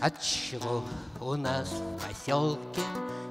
Отчего у нас в поселке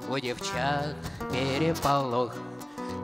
у девчат переполох?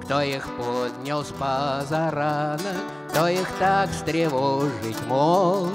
Кто их поднял с позарана, кто их так встревожить мог?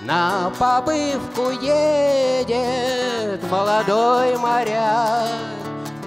На побывку едет молодой моряк,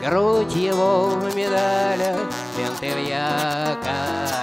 Грудь его в медалях, ленты в якоря.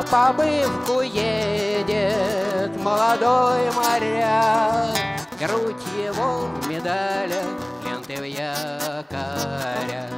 На побывку едет молодой моряк, Грудь его в ленты в якоря.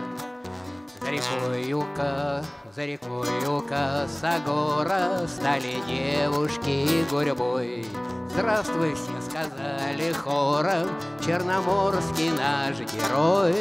За рекою-ка, за рекою-ка Сагора Стали девушки гурьбой. Здравствуй, все сказали хором, Черноморский наш герой.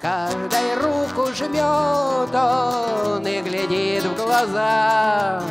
Каждой руку жмет он и глядит в глаза.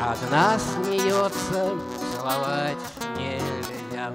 Одна смеется, целовать нельзя.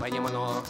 Понемногу,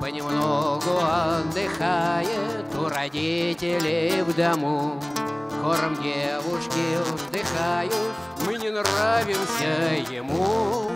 понемногу отдыхает у родителей в дому. Хором девушки вздыхают, мы не нравимся ему.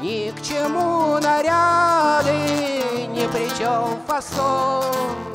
Ни к чему наряды, ни при чем фасон.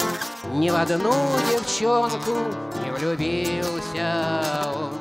Ни в одну девчонку не влюбился он.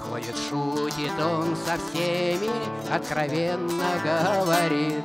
Ходит, шутит он со всеми, откровенно говорит.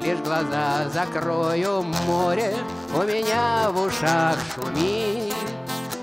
Лишь глаза закрою море, у меня в ушах шумит.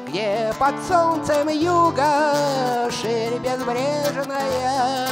Где под солнцем юга ширь безбрежная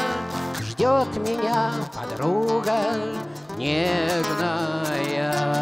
Ждет меня подруга нежная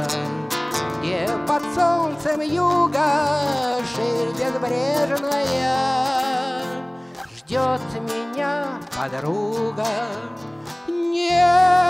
под солнцем юга, ширь безбрежная, Ждет меня подруга. Нет!